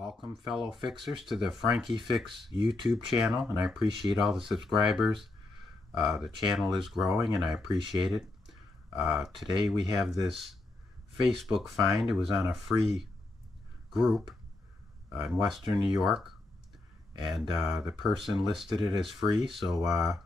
Welcome, fellow fixers, to the Frankie Fix YouTube channel, and I appreciate all the subscribers. Uh, the channel is growing, and I appreciate it. Uh, today we have this Facebook find. It was on a free group uh, in Western New York, and uh, the person listed it as free, so uh,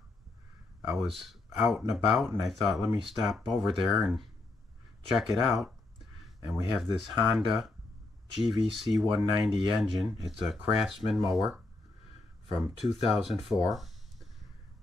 I was out and about, and I thought, let me stop over there and check it out. And we have this Honda GVC 190 engine. It's a Craftsman mower from 2004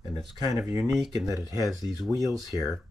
and it's kind of unique in that it has these wheels here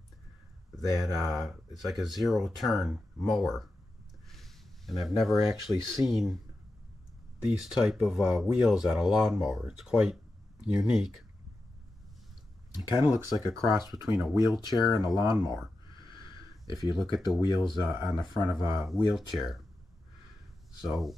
that uh, it's like a zero turn mower and I've never actually seen these type of uh, wheels on a lawnmower. It's quite unique. It kind of looks like a cross between a wheelchair and a lawnmower if you look at the wheels uh, on the front of a wheelchair. So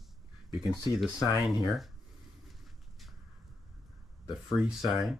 you can see the sign here, the free sign.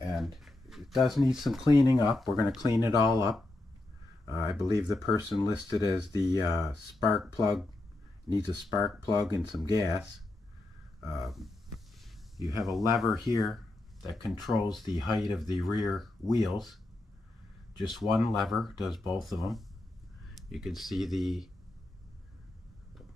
And it does need some cleaning up. We're going to clean it all up. Uh, I believe the person listed as the uh, spark plug needs a spark plug and some gas. Um, you have a lever here that controls the height of the rear wheels. Just one lever does both of them. You can see the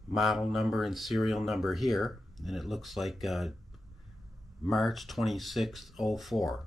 model number and serial number here, and it looks like uh, March 26th, 04.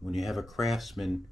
When you have a Craftsman,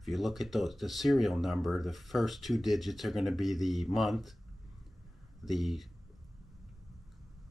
if you look at the serial number, the first two digits are going to be the month, the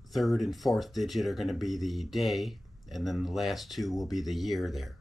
third and fourth digit are going to be the day, and then the last two will be the year there.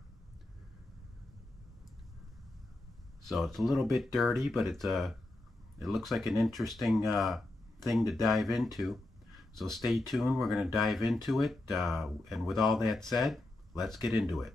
So it's a little bit dirty, but it's a it looks like an interesting uh, thing to dive into. So stay tuned. We're going to dive into it. Uh, and with all that said, let's get into it.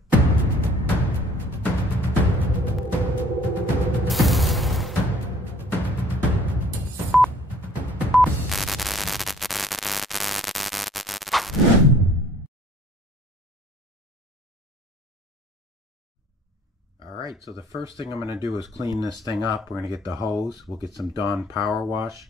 Alright, so the first thing I'm going to do is clean this thing up. We're going to get the hose. We'll get some Dawn Power Wash.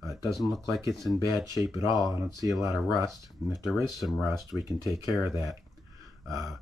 Uh, it doesn't look like it's in bad shape at all. I don't see a lot of rust. And if there is some rust, we can take care of that. Uh,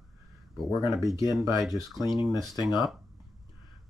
but we're going to begin by just cleaning this thing up.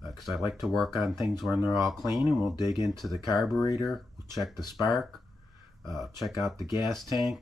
Because uh, I like to work on things when they're all clean. And we'll dig into the carburetor. We'll check the spark. Uh, check out the gas tank.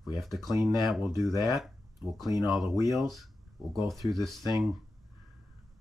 If we have to clean that, we'll do that. We'll clean all the wheels. We'll go through this thing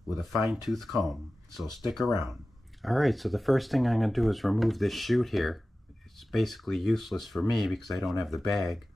with a fine tooth comb. So stick around. Alright, so the first thing I'm going to do is remove this chute here. It's basically useless for me because I don't have the bag.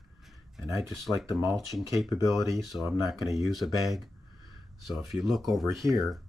And I just like the mulching capability, so I'm not going to use a bag. So if you look over here,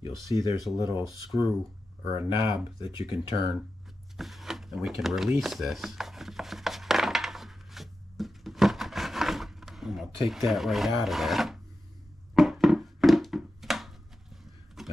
you'll see there's a little screw or a knob that you can turn. And we can release this. And I'll take that right out of there.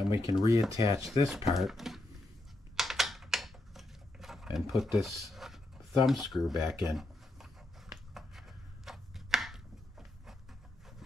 Then we can reattach this part and put this thumb screw back in.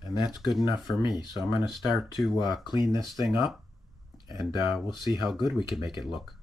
And that's good enough for me. So I'm going to start to uh, clean this thing up and uh, we'll see how good we can make it look.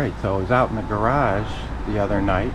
Alright, so I was out in the garage the other night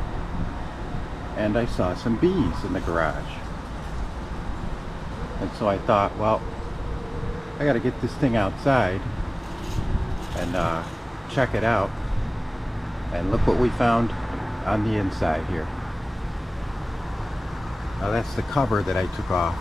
and I saw some bees in the garage. And so I thought, well, I gotta get this thing outside and uh, check it out. And look what we found on the inside here. Now that's the cover that I took off.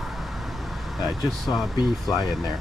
And I just saw a bee fly in there.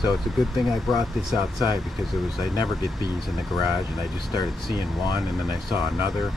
So it's a good thing I brought this outside because it was I never get bees in the garage and I just started seeing one and then I saw another.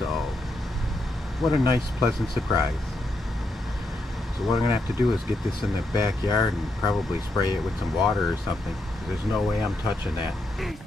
So what a nice pleasant surprise. So what I'm going to have to do is get this in the backyard and probably spray it with some water or something. There's no way I'm touching that. Bees!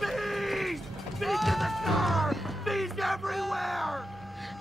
Bees! Bees in the car! Bees everywhere!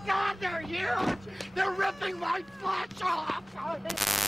God, they're huge! They're ripping my flesh off!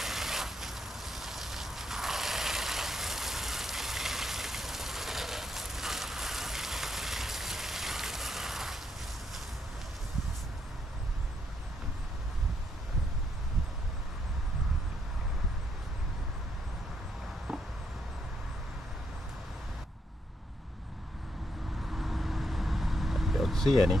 Don't see any.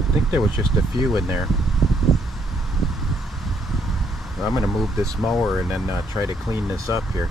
I think there was just a few in there. I'm going to move this mower and then uh, try to clean this up here.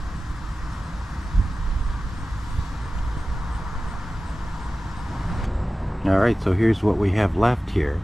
Alright, so here's what we have left here.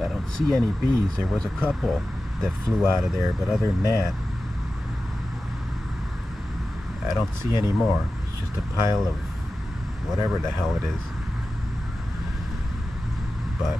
I don't see any bees. There was a couple that flew out of there, but other than that, I don't see any more. It's just a pile of whatever the hell it is. But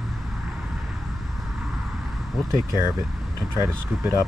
we'll take care of it and try to scoop it up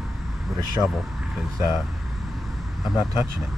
with a shovel because uh, I'm not touching it.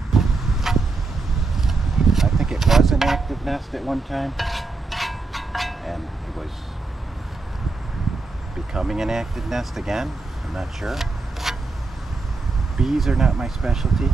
I think it was an active nest at one time and it was becoming an active nest again. I'm not sure. Bees are not my specialty.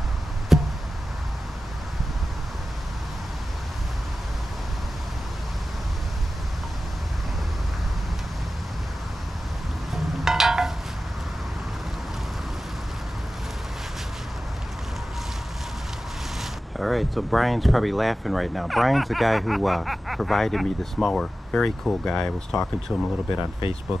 Alright, so Brian's probably laughing right now. Brian's the guy who uh, provided me this mower. Very cool guy. I was talking to him a little bit on Facebook.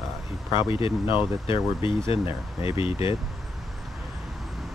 Uh, he probably didn't know that there were bees in there. Maybe he did.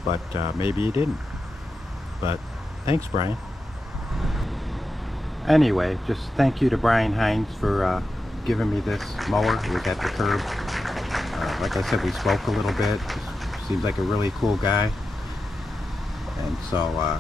But uh, maybe he didn't. But thanks, Brian. Anyway, just thank you to Brian Hines for uh, giving me this mower. Was at the curb. Uh, like I said, we spoke a little bit. Seems like a really cool guy and so uh,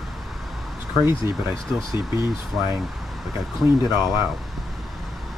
it's crazy but I still see bees flying. Like I cleaned it all out.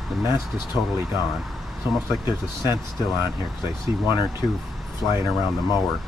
The nest is totally gone. It's almost like there's a scent still on here because I see one or two flying around the mower.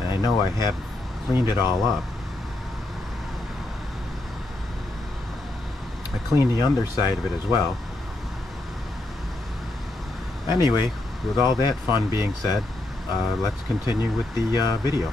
And I know I have cleaned it all up. I cleaned the underside of it as well. Anyway with all that fun being said uh, let's continue with the uh, video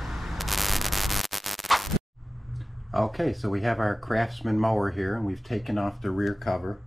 Okay, so we have our Craftsman mower here and we've taken off the rear cover.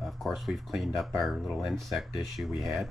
Of course, we've cleaned up our little insect issue we had.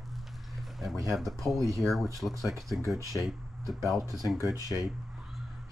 And we have the pulley here, which looks like it's in good shape. The belt is in good shape.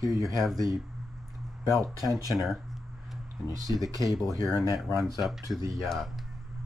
Here you have the belt tensioner. And you see the cable here and that runs up to the, uh,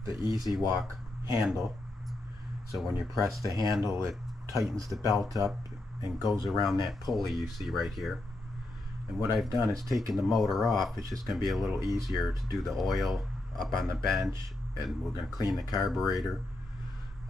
the Easy Walk handle. So when you press the handle, it tightens the belt up and goes around that pulley you see right here. And what I've done is taken the motor off. It's just going to be a little easier to do the oil up on the bench and we're going to clean the carburetor.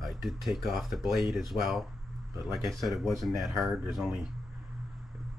I did take off the blade as well. But like I said, it wasn't that hard. There's only,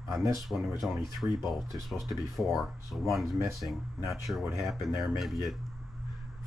on this one, there was only three bolts. There's supposed to be four. So one's missing. Not sure what happened there. Maybe it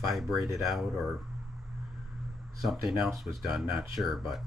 vibrated out or something else was done. Not sure, but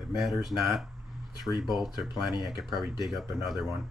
it matters not. three bolts are plenty. I could probably dig up another one.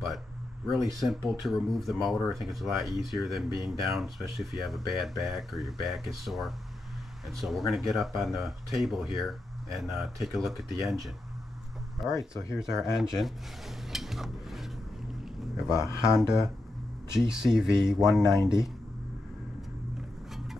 But really simple to remove the motor. I think it's a lot easier than being down, especially if you have a bad back or your back is sore. And so we're going to get up on the table here and uh, take a look at the engine. Alright, so here's our engine. We have a Honda GCV 190.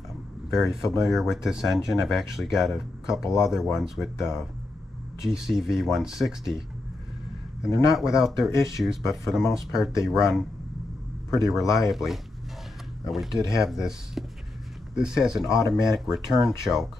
I'm very familiar with this engine. I've actually got a couple other ones with the GCV 160 and they're not without their issues but for the most part they run pretty reliably. Now we did have this this has an automatic return choke.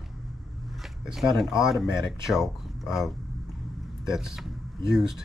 It's not an automatic choke uh, that's used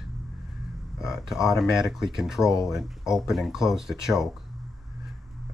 uh, to automatically control and open and close the choke.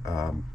Um,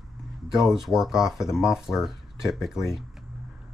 those work off of the muffler typically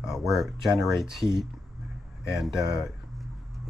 uh, where it generates heat. And uh,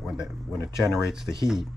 when when it generates the heat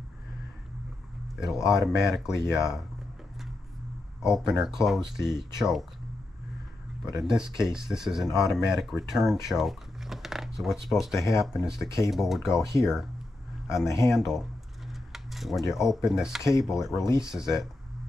it'll automatically uh, open or close the choke. But in this case this is an automatic return choke. So what's supposed to happen is the cable would go here on the handle. When you open this cable it releases it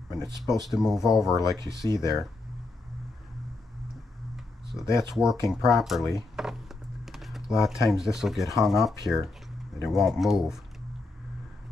and it's supposed to move over like you see there. So that's working properly. A lot of times this will get hung up here and it won't move.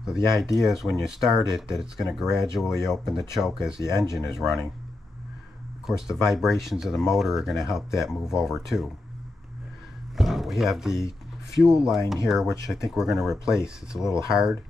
So the idea is when you start it that it's going to gradually open the choke as the engine is running. Of course the vibrations of the motor are going to help that move over too. Uh, we have the fuel line here which I think we're going to replace. It's a little hard.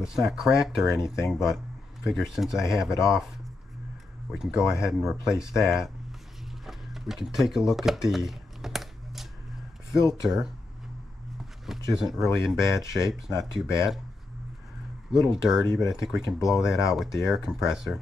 It's not cracked or anything but figure since I have it off we can go ahead and replace that. We can take a look at the filter which isn't really in bad shape. It's not too bad. A little dirty, but I think we can blow that out with the air compressor.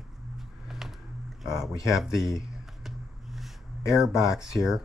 Uh, we have the air box here,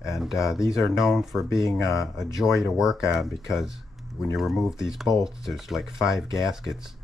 and uh, these are known for being uh, a joy to work on because when you remove these bolts, there's like five gaskets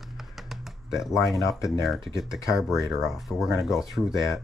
that line up in there to get the carburetor off. But we're going to go through that.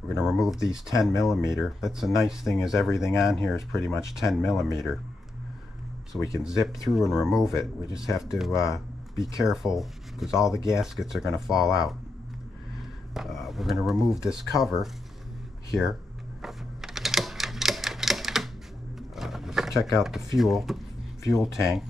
We're going to remove these 10 millimeter. That's the nice thing is everything on here is pretty much 10 millimeter so we can zip through and remove it. We just have to uh, be careful because all the gaskets are going to fall out. Uh, we're going to remove this cover here. Uh, let's check out the fuel fuel tank.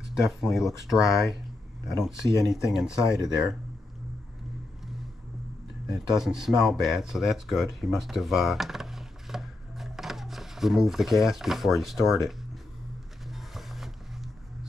This definitely looks dry. I don't see anything inside of there. And it doesn't smell bad, so that's good. He must have uh, removed the gas before he stored it.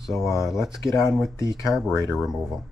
So uh, let's get on with the carburetor removal.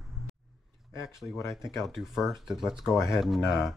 Actually, what I think I'll do first is let's go ahead and uh,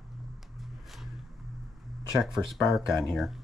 check for spark on here.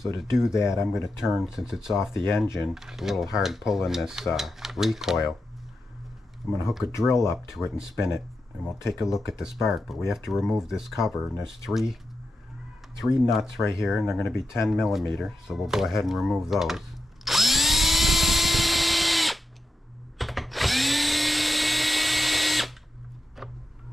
So to do that, I'm going to turn, since it's off the engine, a little hard pulling this uh, recoil. I'm going to hook a drill up to it and spin it, and we'll take a look at the spark. But we have to remove this cover, and there's three, three nuts right here, and they're going to be 10 millimeter. So we'll go ahead and remove those.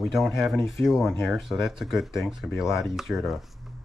we don't have any fuel in here so that's a good thing. It's gonna be a lot easier to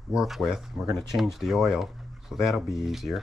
work with. We're gonna change the oil so that'll be easier.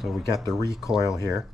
So we got the recoil here.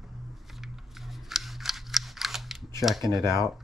Checking it out.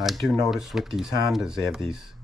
I do notice with these Hondas they have these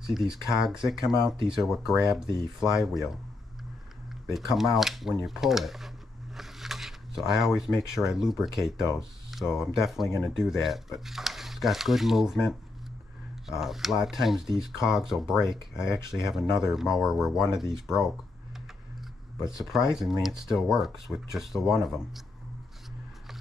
see these cogs that come out? These are what grab the flywheel. They come out when you pull it. So I always make sure I lubricate those. So I'm definitely going to do that but it's got good movement. Uh, a lot of times these cogs will break. I actually have another mower where one of these broke. But surprisingly, it still works with just the one of them.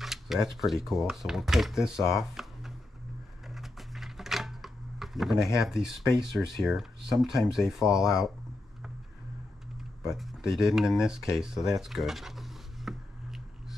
So that's pretty cool. So we'll take this off. You're going to have these spacers here. Sometimes they fall out. But they didn't in this case, so that's good.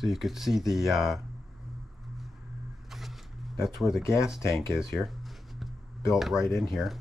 So you could see the uh, that's where the gas tank is here. Built right in here.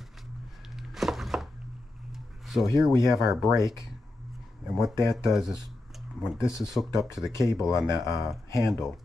So here we have our brake. And what that does is, when this is hooked up to the cable on the uh, handle,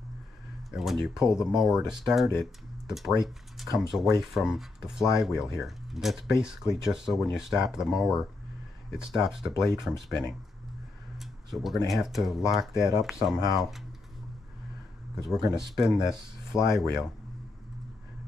and when you pull the mower to start it, the brake comes away from the flywheel here. That's basically just so when you stop the mower, it stops the blade from spinning. So we're going to have to lock that up somehow because we're going to spin this flywheel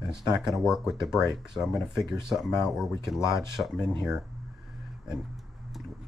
and it's not going to work with the brake. So I'm going to figure something out where we can lodge something in here and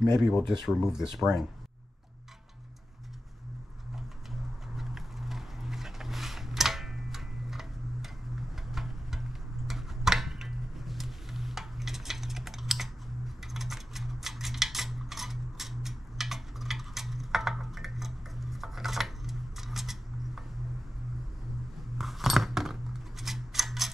maybe we'll just remove the spring.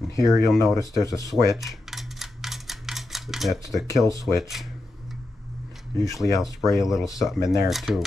And here you'll notice there's a switch. That's the kill switch. Usually I'll spray a little something in there too.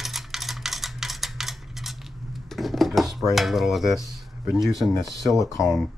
Just spray a little of this. I've been using this silicone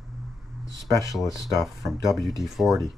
specialist stuff from WD-40.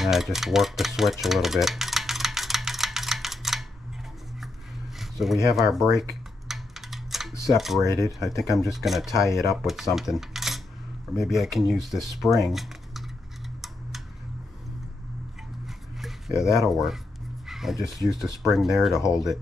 And I just work the switch a little bit. So we have our brake separated. I think I'm just going to tie it up with something. Or maybe I can use this spring. Yeah, that'll work. I just used a spring there to hold it.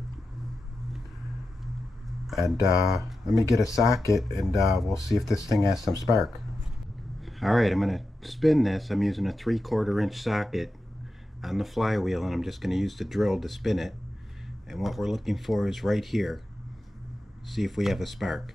And uh, let me get a socket and uh, we'll see if this thing has some spark. Alright, I'm going to spin this. I'm using a 3 quarter inch socket on the flywheel and I'm just going to use the drill to spin it. And what we're looking for is right here. See if we have a spark.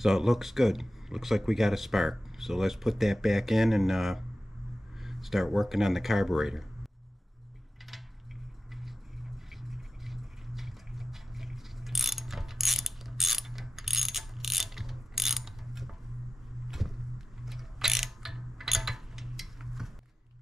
So it looks good. Looks like we got a spark. So let's put that back in and uh, start working on the carburetor.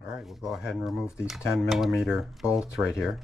Alright, we'll go ahead and remove these 10 millimeter bolts right here.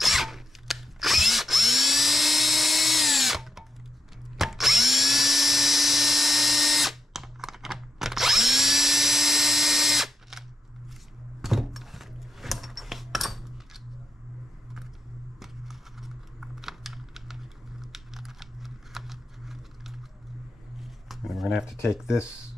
And we're going to have to take this,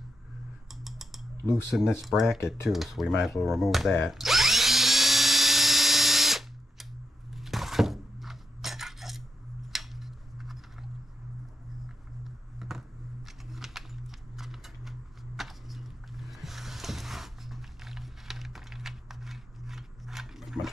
loosen this bracket too, so we might as well remove that. I'm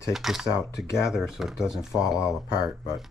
take this out together so it doesn't fall all apart, but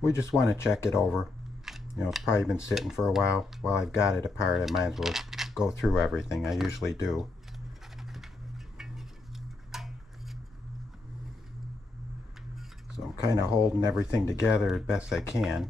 we just want to check it over. You know, it's probably been sitting for a while. While I've got it apart, I might as well go through everything. I usually do. So I'm kind of holding everything together as best I can.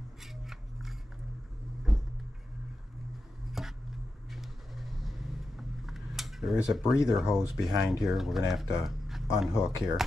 There is a breather hose behind here. We're going to have to unhook here.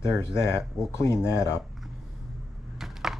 there's that. We'll clean that up.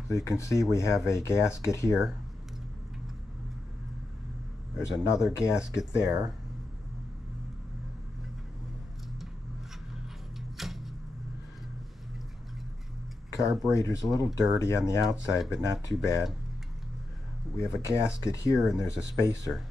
So you can see we have a gasket here. There's another gasket there. Carburetor's a little dirty on the outside but not too bad we have a gasket here and there's a spacer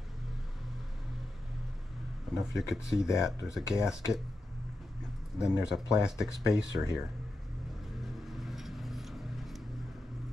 I don't know if you could see that there's a gasket then there's a plastic spacer here.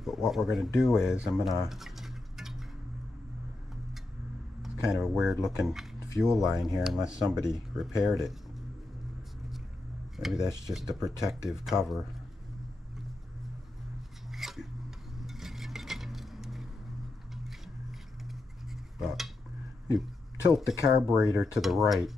But what we're going to do is I'm going to it's kind of a weird looking fuel line here unless somebody repaired it. Maybe that's just a protective cover. Tilt the carburetor to the right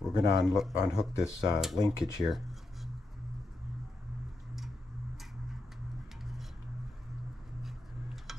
we're going to unhook this uh, linkage here.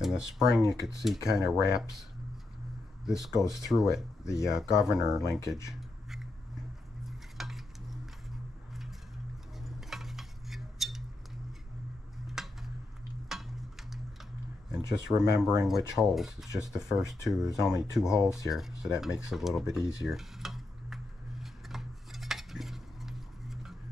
And the spring you could see kind of wraps, this goes through it, the uh, governor linkage. Just remembering which holes. It's just the first two there's only two holes here so that makes it a little bit easier.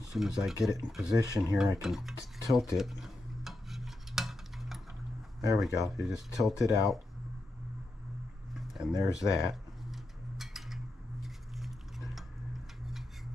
As soon as I get it in position here I can tilt it. There we go. You just tilt it out. And there's that.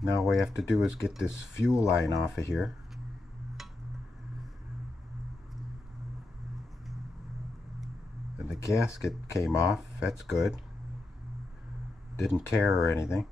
Now what we have to do is get this fuel line off of here the gasket came off. That's good. Didn't tear or anything.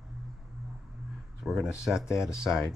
So we're going to set that aside.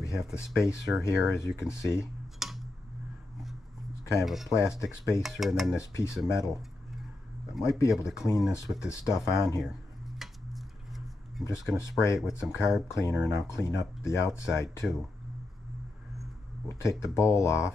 We have the spacer here as you can see. It's kind of a plastic spacer and then this piece of metal. I might be able to clean this with this stuff on here. I'm just going to spray it with some carb cleaner and I'll clean up the outside too we'll take the bowl off.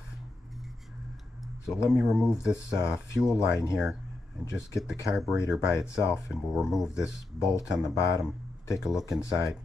So let me remove this uh, fuel line here and just get the carburetor by itself and we'll remove this bolt on the bottom. Take a look inside.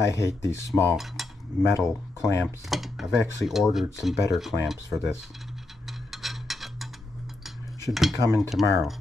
I hate these small metal clamps. I've actually ordered some better clamps for this should be coming tomorrow.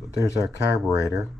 So there's our carburetor.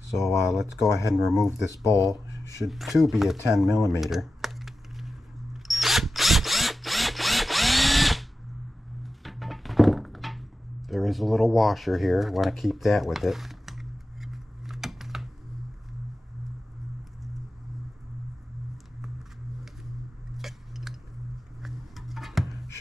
So uh, let's go ahead and remove this bowl. Should too be a 10 millimeter. There is a little washer here. Want to keep that with it.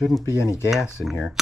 Shouldn't be any gas in here.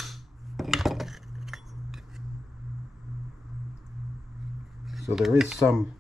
So there is some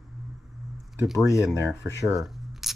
debris in there for sure. It's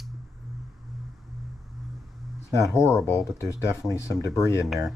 not horrible, but there's definitely some debris in there.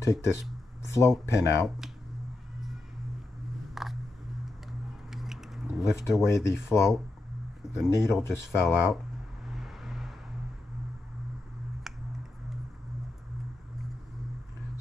Take this float pin out. Lift away the float. The needle just fell out.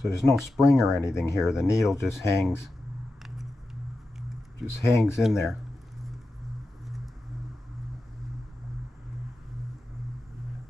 So there's no spring or anything here. The needle just hangs just hangs in there.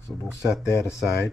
So we'll set that aside.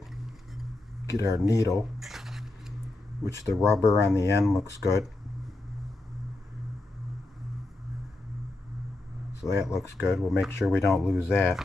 Get our needle which the rubber on the end looks good So that looks good. We'll make sure we don't lose that.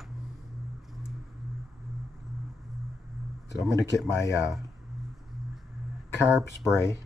So I'm going to get my uh, carb spray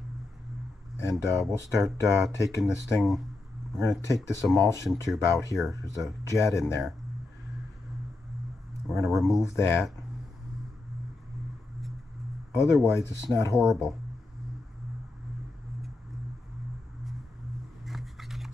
and uh, we'll start uh, taking this thing. We're going to take this emulsion tube out here. There's a jet in there. We're going to remove that. Otherwise, it's not horrible.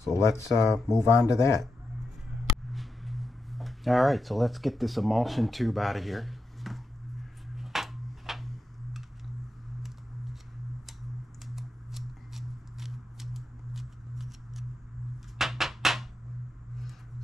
So let's uh, move on to that. All right, so let's get this emulsion tube out of here.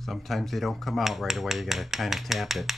Sometimes they don't come out right away. You gotta kind of tap it.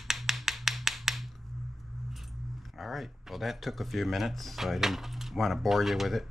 All right, well that took a few minutes, so I didn't want to bore you with it.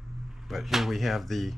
But here we have the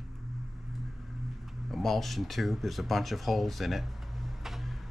emulsion tube. There's a bunch of holes in it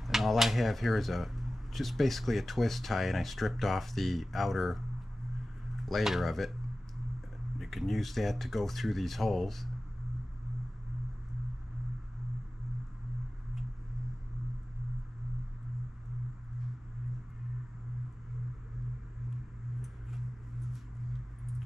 and all I have here is a just basically a twist tie and I stripped off the outer layer of it. You can use that to go through these holes.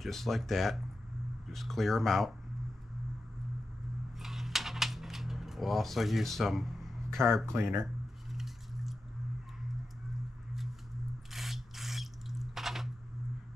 Just like that. Just clear them out. We'll also use some carb cleaner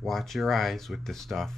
watch your eyes with this stuff.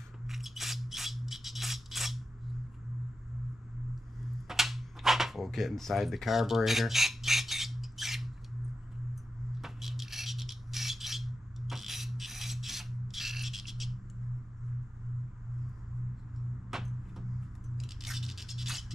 We'll get inside the carburetor.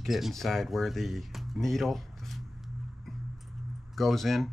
Get inside where the needle goes in.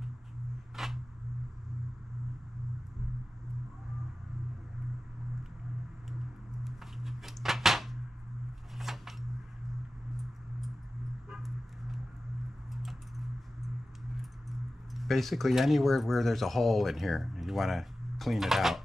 Basically anywhere where there's a hole in here you want to clean it out.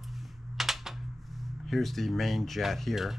Here's the main jet here.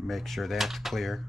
Make sure that's clear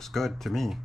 looks good to me.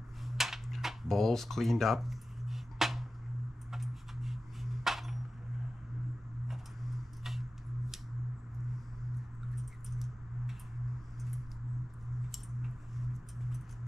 Bowls cleaned up.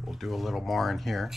We'll do a little more in here.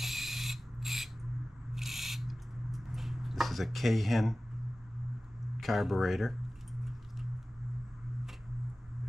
This is a Keihin carburetor.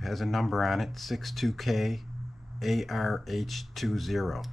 It has a number on it, 62K ARH20.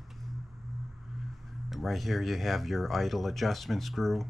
Right here you have your idle adjustment screw.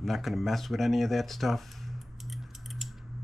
I'm not going to mess with any of that stuff.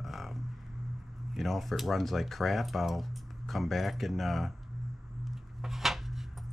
Um, you know, if it runs like crap, I'll come back and uh,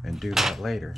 and do that later.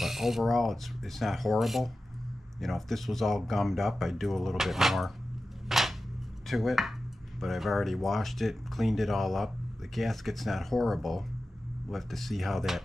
But overall, it's it's not horrible. You know, if this was all gummed up, I'd do a little bit more to it. But I've already washed it, cleaned it all up the gasket's not horrible. We'll have to see how that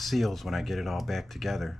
seals when I get it all back together.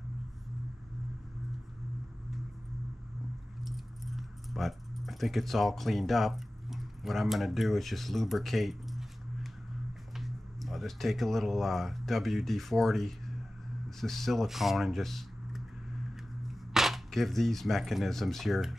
But I think it's all cleaned up. What I'm going to do is just lubricate. I'll just take a little uh, WD-40. This is silicone and just give these mechanisms here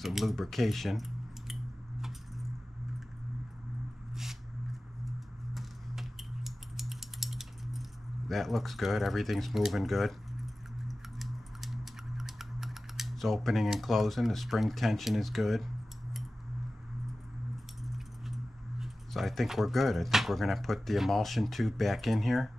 some lubrication. That looks good. Everything's moving good. It's opening and closing. The spring tension is good. So I think we're good. I think we're gonna put the emulsion tube back in here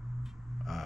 uh,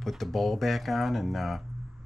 put the bowl back on and uh,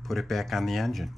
put it back on the engine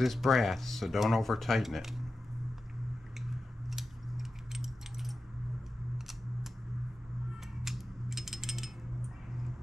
This is brass, so don't over tighten it.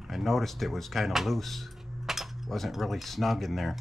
I noticed it was kind of loose. Wasn't really snug in there.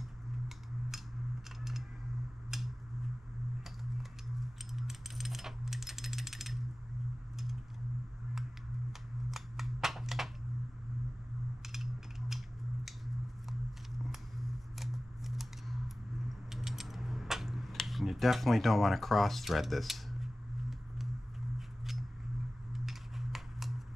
Definitely don't want to cross thread this.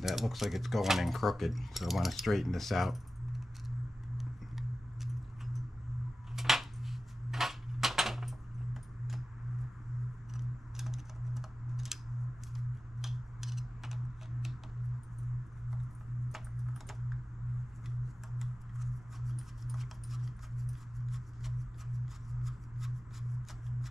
That looks like it's going in crooked, so I want to straighten this out.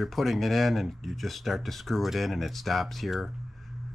You're putting it in and you just start to screw it in and it stops here,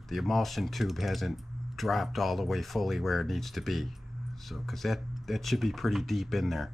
the emulsion tube hasn't dropped all the way fully where it needs to be. So, because that, that should be pretty deep in there.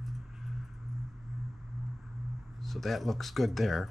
So that looks good there.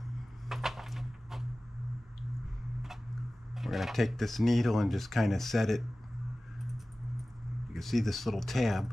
We're going to take this needle and just kind of set it. You can see this little tab.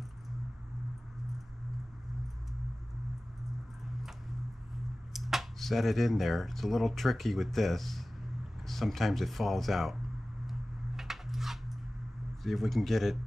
Set it in there. It's a little tricky with this. Sometimes it falls out. See if we can get it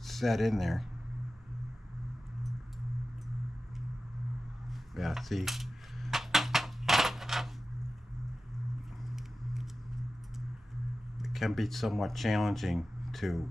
set in there. Yeah, see. It can be somewhat challenging to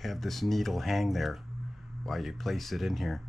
have this needle hang there while you place it in here.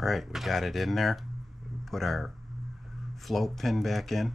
All right, we got it in there. Put our float pin back in.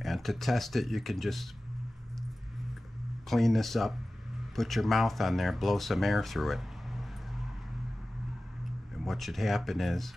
And to test it, you can just clean this up, put your mouth on there, blow some air through it. And what should happen is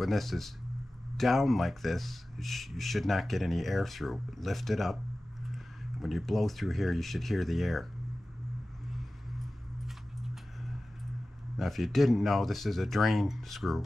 when this is down like this, you, should not get any air through. Lift it up. When you blow through here, you should hear the air. Now, if you didn't know, this is a drain screw.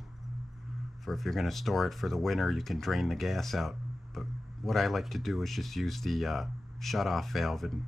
For if you're going to store it for the winter, you can drain the gas out. But what I like to do is just use the uh, shut-off valve and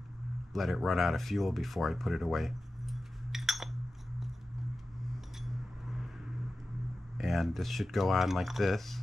let it run out of fuel before I put it away. And this should go on like this.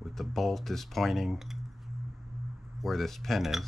With the bolt is pointing where this pin is.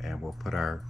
And we'll put our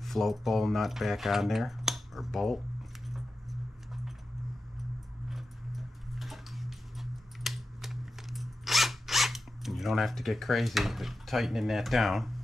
float bowl nut back on there or bolt. And you don't have to get crazy with tightening that down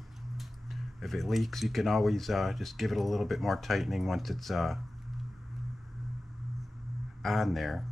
if it leaks you can always uh, just give it a little bit more tightening once it's uh, on there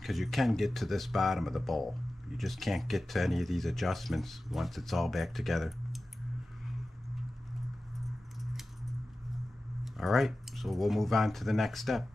because you can get to this bottom of the bowl. You just can't get to any of these adjustments once it's all back together. Alright so we'll move on to the next step.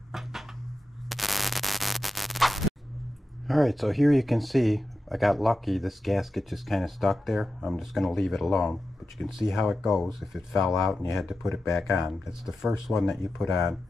Alright so here you can see I got lucky. This gasket just kind of stuck there. I'm just going to leave it alone you can see how it goes. If it fell out and you had to put it back on that's the first one that you put on.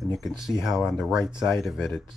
And you can see how on the right side of it it's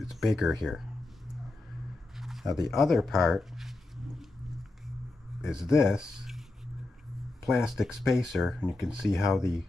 it's bigger here. Now the other part is this plastic spacer and you can see how the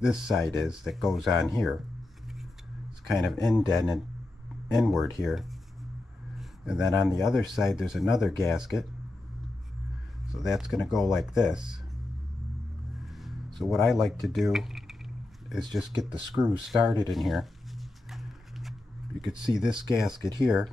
this side is that goes on here. It's kind of indented inward here. And then on the other side there's another gasket so that's going to go like this. So what I like to do is just get the screw started in here. You can see this gasket here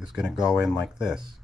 is going to go in like this.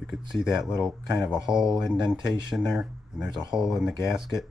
You could see that little kind of a hole indentation there and there's a hole in the gasket.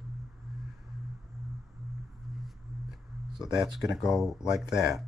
So that's going to go like that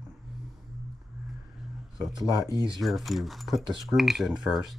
so it's a lot easier if you put the screws in first.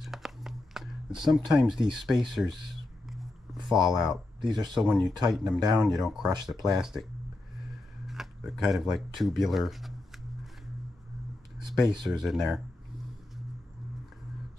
And sometimes these spacers fall out. These are so when you tighten them down you don't crush the plastic. They're kind of like tubular spacers in there.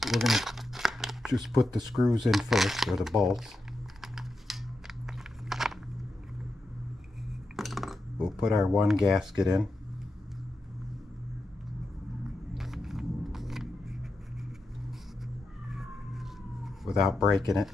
So we're going to just put the screws in first or the bolts. We'll put our one gasket in. Without breaking it.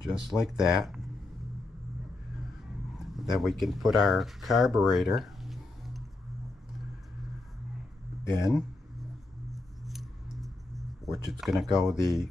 Just like that. Then we can put our carburetor in which it's going to go the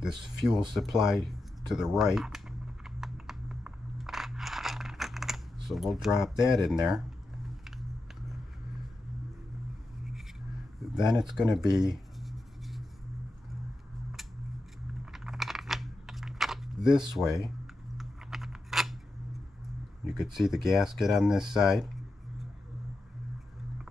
this fuel supply to the right So we'll drop that in there. Then it's going to be this way. You could see the gasket on this side.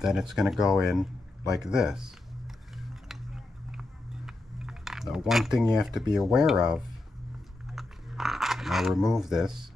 then it's going to go in like this. Now one thing you have to be aware of, and I'll remove this,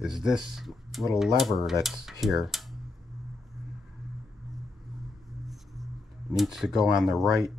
is this little lever that's here needs to go on the right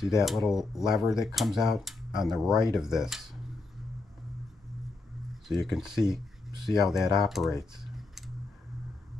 see that little lever that comes out on the right of this so you can see see how that operates.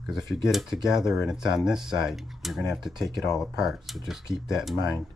Because if you get it together and it's on this side, you're going to have to take it all apart. So just keep that in mind.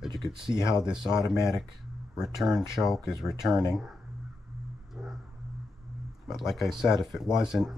But you can see how this automatic return choke is returning. But like I said, if it wasn't,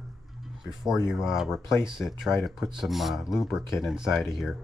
before you uh, replace it, try to put some uh, lubricant inside of here.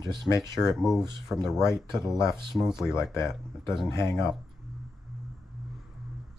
and just make sure it moves from the right to the left smoothly like that. It doesn't hang up.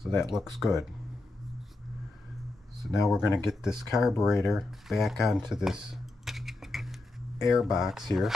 So that looks good. So now we're going to get this carburetor back onto this air box here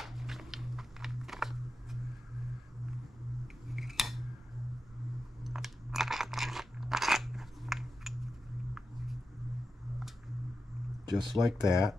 just like that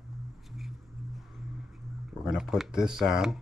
we're going to put this on.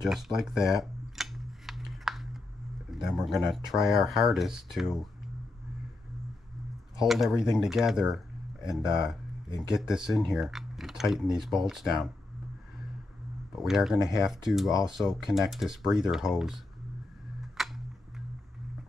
Just like that. And then we're going to try our hardest to hold everything together and, uh, and get this in here and tighten these bolts down. But we are going to have to also connect this breather hose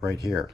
right here.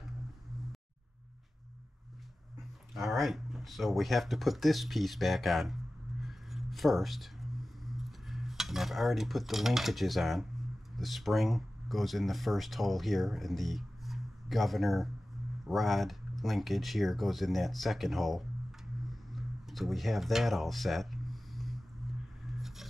All right, so we have to put this piece back on first. And I've already put the linkages on. The spring goes in the first hole here, and the governor rod linkage here goes in that second hole. So we have that all set.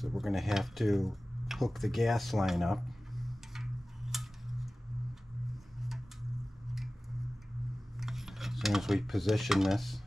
So we're going to have to hook the gas line up. As we position this.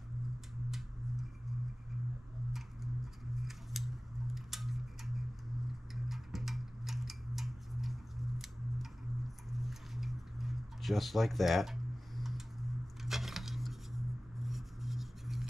Just like that.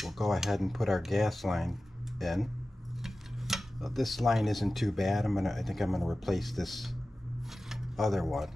We'll go ahead and put our gas line in. This line isn't too bad. I'm gonna I think I'm gonna replace this other one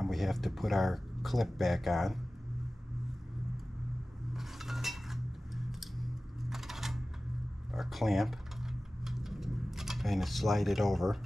and we have to put our clip back on. Our clamp. Kind of slide it over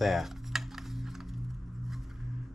that.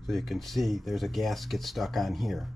So you can see there's a gasket stuck on here.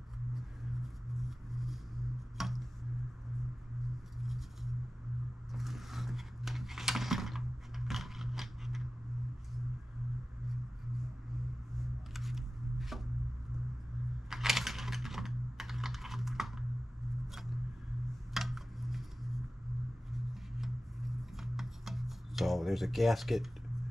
So there's a gasket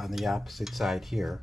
on the opposite side here.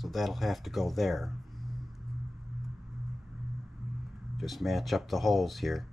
So that'll have to go there. Just match up the holes here.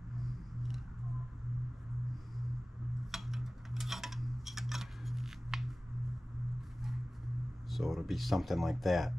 Something like that.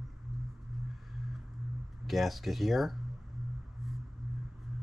Gasket here,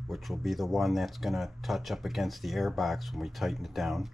which will be the one that's going to touch up against the airbox when we tighten it down.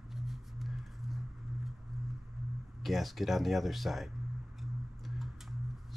gasket on the other side.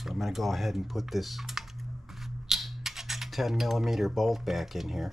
So I'm going to go ahead and put this 10 millimeter bolt back in here.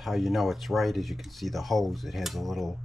How you know it's right is you can see the hose. It has a little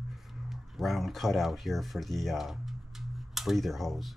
round cutout here for the uh, breather hose.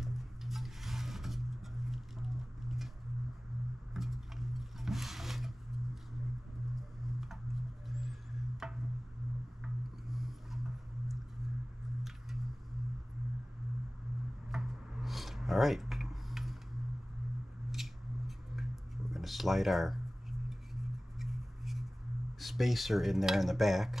Spacer in there in the back.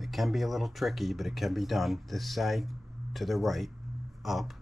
It can be a little tricky, but it can be done. This side to the right, up.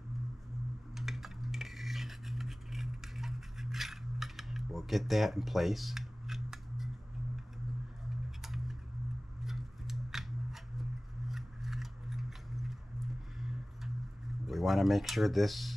We'll get that in place. Want to make sure this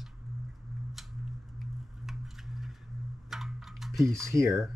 piece here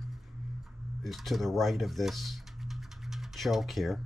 is to the right of this choke here.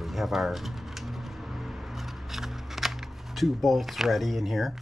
We have our two bolts ready in here.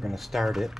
We're going to start it.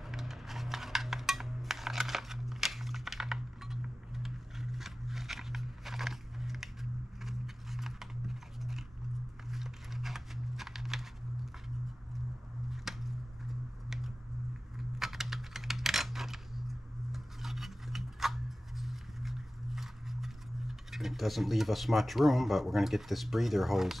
It doesn't leave us much room, but we're going to get this breather hose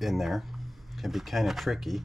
in there. Can be kind of tricky.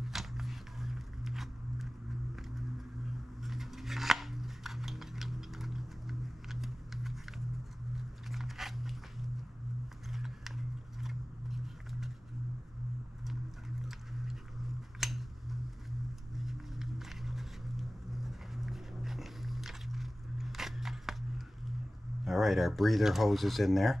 Breather hoses in there.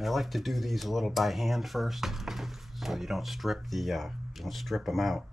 I like to do these a little by hand first, so you don't strip the uh, don't strip them out.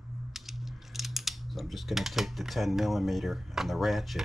Just going to take the 10 millimeter and the ratchet.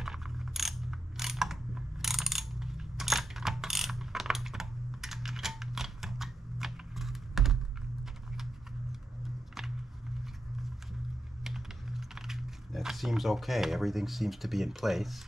That seems okay. Everything seems to be in place.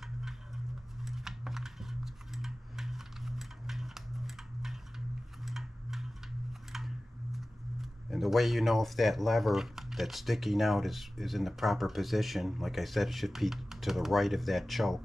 And the way you know if that lever that's sticking out is, is in the proper position, like I said, it should be to the right of that choke,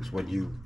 is when you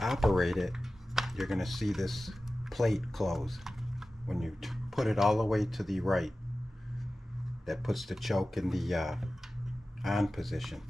operate it, you're going to see this plate close. When you put it all the way to the right, that puts the choke in the uh, on position.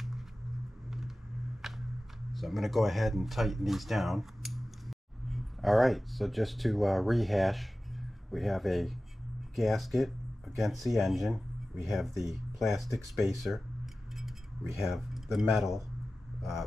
So I'm going to go ahead and tighten these down. Alright, so just to uh, rehash, we have a gasket against the engine. We have the plastic spacer. We have the metal uh,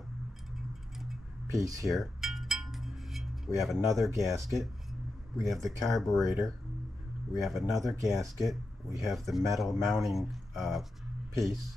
piece here. We have another gasket. We have the carburetor. We have another gasket. We have the metal mounting uh, piece.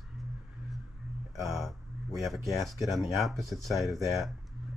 Uh, we have a gasket on the opposite side of that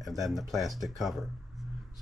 and then the plastic cover.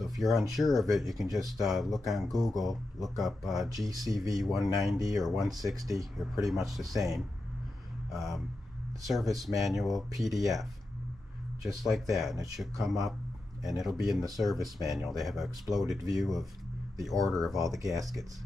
So if you're unsure of it, you can just uh, look on Google, look up uh, GCV 190 or 160. They're pretty much the same. Um, service manual PDF, just like that, and it should come up, and it'll be in the service manual. They have an exploded view of the order of all the gaskets.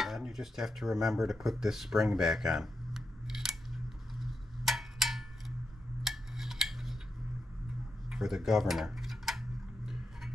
And And you just have to remember to put this spring back on. For the governor.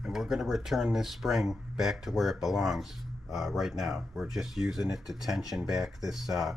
And we're going to return this spring back to where it belongs uh, right now. We're just using it to tension back this uh,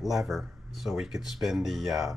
lever so we could spin the uh,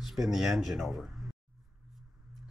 spin the engine over.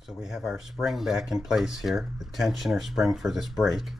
So we have our spring back in place here, the tensioner spring for this brake.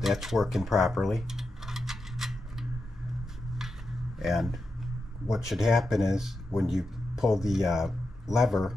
That's working properly. And what should happen is when you pull the uh, lever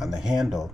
on the handle,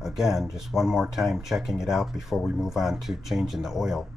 again, just one more time checking it out before we move on to changing the oil.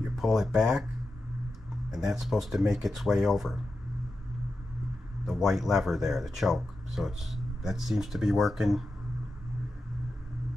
You pull it back and that's supposed to make its way over. The white lever there, the choke. So it's that seems to be working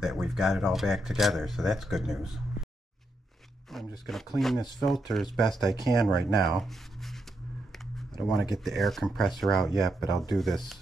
that we've got it all back together. So that's good news. I'm just going to clean this filter as best I can right now. I don't want to get the air compressor out yet but I'll do this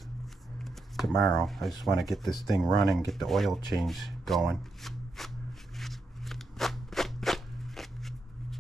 tomorrow I just want to get this thing running get the oil change going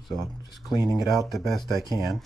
so just cleaning it out the best I can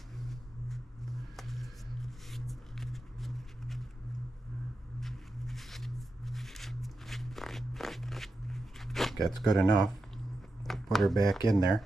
that's good enough. Put her back in there.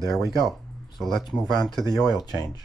There we go. So let's move on to the oil change.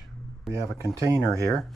We have a container here.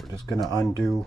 We're just going to undo.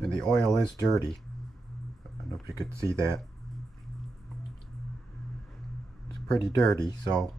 And the oil is dirty. I don't know if you could see that. It's pretty dirty, so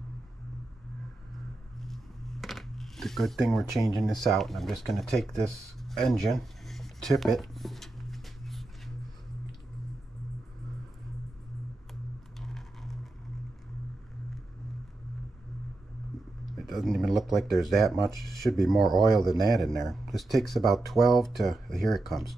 it's a good thing we're changing this out. And I'm just going to take this engine, tip it. Doesn't even look like there's that much. Should be more oil than that in there. This takes about 12 to, here it comes,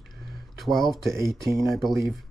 12 to 18 I believe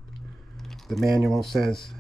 the manual says.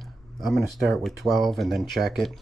I'm going to start with 12 and then check it.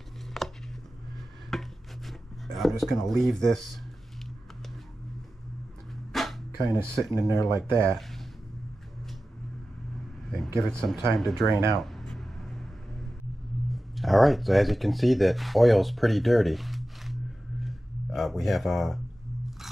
I'm just going to leave this kind of sitting in there like that and give it some time to drain out. Alright, so as you can see that oil is pretty dirty. Uh, we have a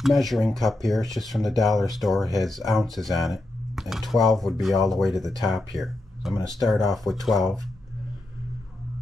measuring cup here, it's just from the dollar store, it has ounces on it. And 12 would be all the way to the top here. So I'm going to start off with 12.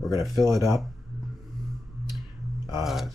We're going to fill it up. Uh,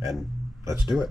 and let's do it.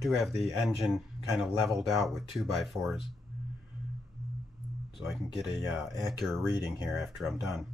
Do have the engine kind of leveled out with 2x4s so I can get a uh, accurate reading here after I'm done.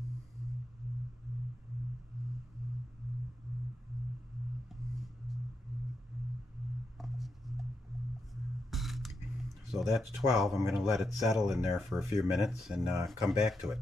So that's 12. I'm going to let it settle in there for a few minutes and uh, come back to it.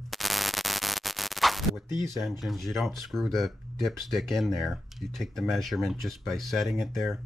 With these engines, you don't screw the dipstick in there. You take the measurement just by setting it there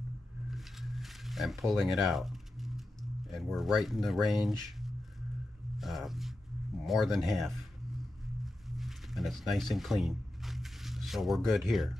and pulling it out. And we're right in the range, uh, more than half. And it's nice and clean. So we're good here.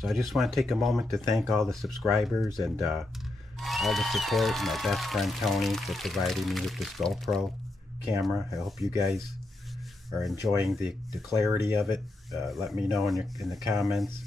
So I just want to take a moment to thank all the subscribers and uh, all the support. My best friend Tony for providing me with this GoPro camera. I hope you guys are enjoying the, the clarity of it. Uh, let me know in, your, in the comments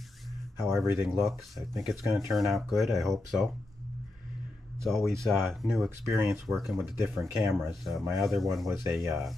how everything looks. I think it's going to turn out good. I hope so. It's always a uh, new experience working with the different cameras. Uh, my other one was a uh,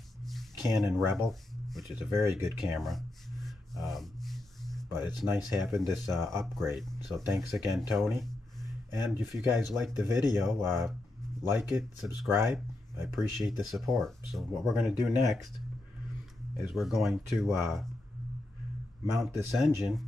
Canon Rebel, which is a very good camera. Um, but it's nice having this uh, upgrade. So thanks again, Tony. And if you guys like the video, uh, like it, subscribe. I appreciate the support. So what we're going to do next is we're going to uh, mount this engine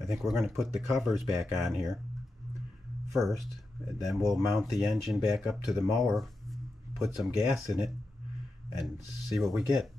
I think we're going to put the covers back on here first and then we'll mount the engine back up to the mower put some gas in it and see what we get.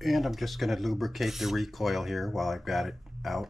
And I'm just going to lubricate the recoil here while I've got it out.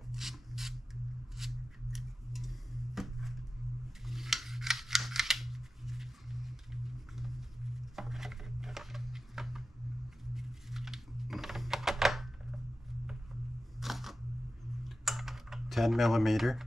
Millimeter.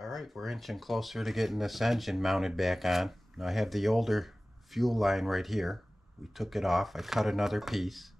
Alright, we're inching closer to getting this engine mounted back on. Now I have the older fuel line right here. We took it off. I cut another piece.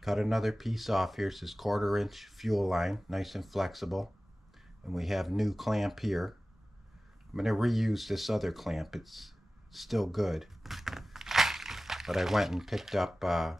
Cut another piece off. Here's this quarter inch fuel line, nice and flexible. And we have new clamp here. I'm going to reuse this other clamp. It's still good. But I went and picked up a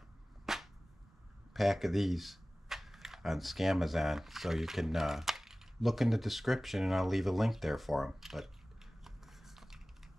pack of these on Scamazon so you can uh, look in the description and I'll leave a link there for them. But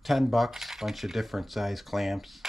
10 bucks, bunch of different size clamps.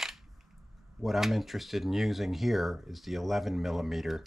What I'm interested in using here is the 11 millimeter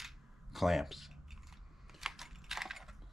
clamps.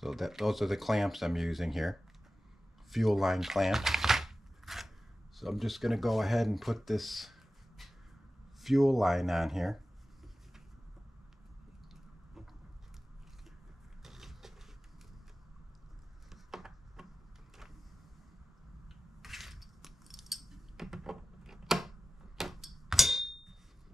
So that those are the clamps I'm using here. Fuel line clamps. So I'm just going to go ahead and put this fuel line on here.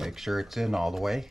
Make sure it's in all the way.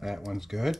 That one's good.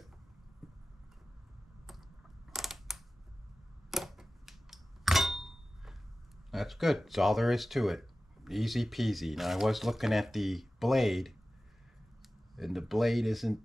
That's good. That's all there is to it. Easy peasy. Now I was looking at the blade and the blade isn't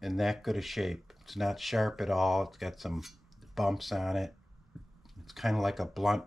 in that good a shape. It's not sharp at all. It's got some bumps on it. It's kind of like a blunt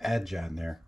edge on there.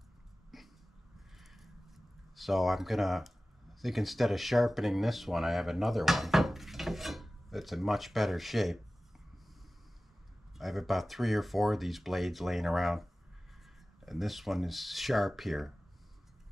So I'm gonna, I think instead of sharpening this one, I have another one that's in much better shape. I have about three or four of these blades laying around. And this one is sharp here.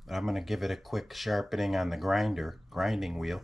I'm gonna give it a quick sharpening on the grinder, grinding wheel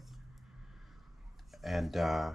and uh,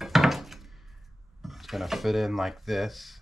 it's gonna fit in like this.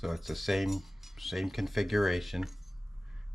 So it's the same same configuration.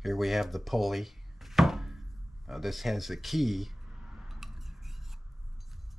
Here we have the pulley. This has the key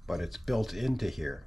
but it's built into here.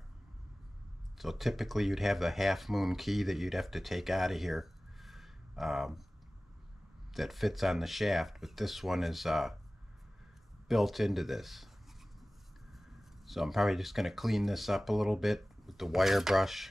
So typically you'd have the half moon key that you'd have to take out of here um, that fits on the shaft but this one is uh, built into this. So I'm probably just going to clean this up a little bit with the wire brush.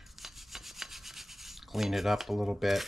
Clean it up a little bit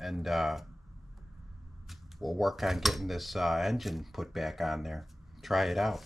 and uh, we'll work on getting this uh, engine put back on there. Try it out.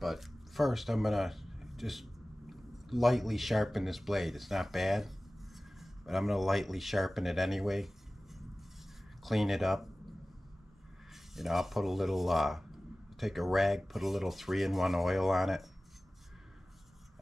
But first I'm going to just lightly sharpen this blade. It's not bad, but I'm going to lightly sharpen it anyway. Clean it up. You know, I'll put a little uh, take a rag, put a little three-in-one oil on it.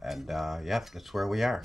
And uh, yep, that's where we are.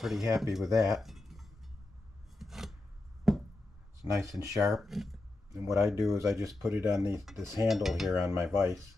Pretty happy with that. It's nice and sharp. And what I do is I just put it on the, this handle here on my vise.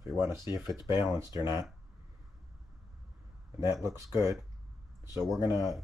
If you want to see if it's balanced or not. And that looks good. So we're going to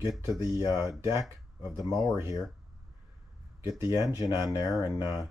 get to the uh, deck of the mower here. Get the engine on there and uh,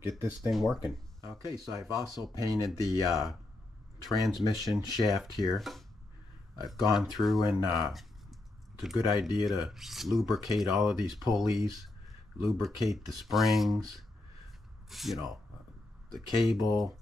get this thing working. Okay, so I've also painted the uh, transmission shaft here. I've gone through and uh, it's a good idea to lubricate all of these pulleys, lubricate the springs, you know, the cable,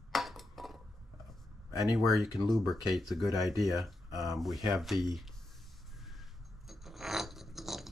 anywhere you can lubricate is a good idea. Um, we have the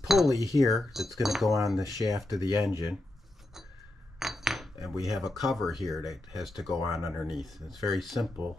pulley here that's going to go on the shaft of the engine and we have a cover here that has to go on underneath. It's very simple.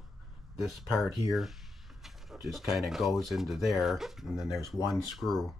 This part here just kind of goes into there and then there's one screw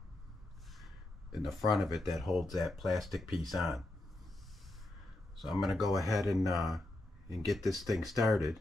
in the front of it that holds that plastic piece on. So I'm going to go ahead and, uh, and get this thing started.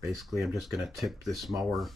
Basically I'm just going to tip this mower.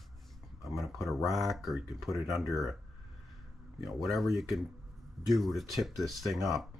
I'm going to put a rock or you can put it under a, you know, whatever you can do to tip this thing up.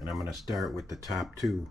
And I'm going to start with the top two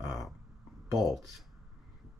uh, bolts.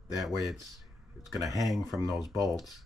That way it's it's going to hang from those bolts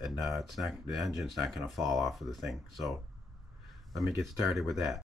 and uh, it's not the engine's not going to fall off of the thing. So let me get started with that.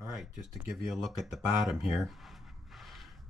All right, just to give you a look at the bottom here.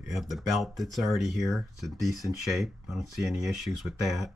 You have the belt that's already here. It's in decent shape. I don't see any issues with that.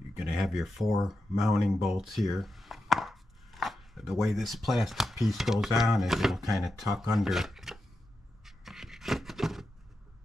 You're going to have your four mounting bolts here. The way this plastic piece goes on is it'll kind of tuck under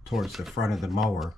towards the front of the mower.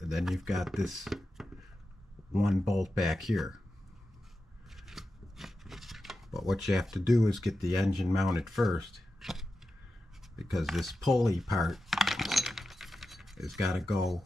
And then you've got this one bolt back here. But what you have to do is get the engine mounted first because this pulley part has got to go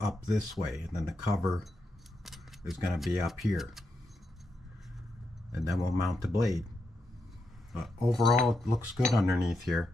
up this way and then the cover is going to be up here and then we'll mount the blade but overall it looks good underneath here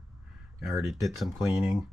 I already did some cleaning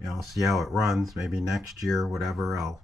you know, I'll see how it runs. Maybe next year, whatever, I'll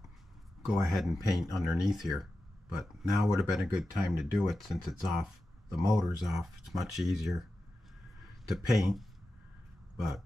go ahead and paint underneath here. But now would have been a good time to do it since it's off. The motor's off. It's much easier to paint. But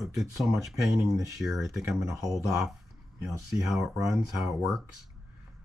I did so much painting this year, I think I'm going to hold off. You know, see how it runs, how it works.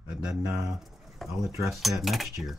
And then uh, I'll address that next year.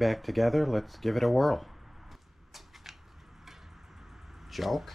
Back together. Let's give it a whirl. Choke.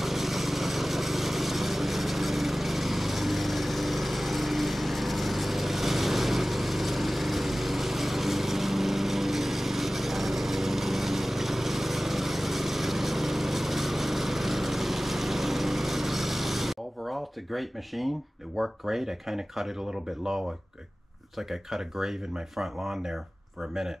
It's a great machine. It worked great. I kind of cut it a little bit low. It's like I cut a grave in my front lawn there for a minute.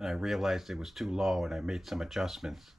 And I realized it was too low and I made some adjustments.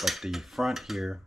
But the front here,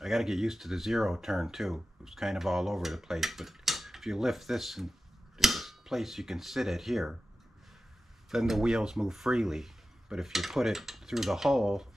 I got to get used to the zero turn too. It was kind of all over the place. But if you lift this there's a place you can sit it here, then the wheels move freely. But if you put it through the hole,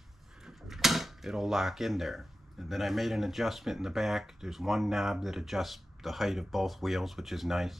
it'll lock in there. And then I made an adjustment in the back. There's one knob that adjusts the height of both wheels, which is nice.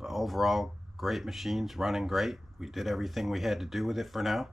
But overall, great machines, running great. We did everything we had to do with it for now.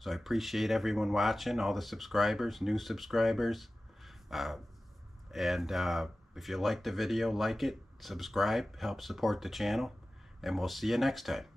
So I appreciate everyone watching, all the subscribers, new subscribers. Uh, and uh, if you like the video, like it, subscribe, help support the channel. And we'll see you next time.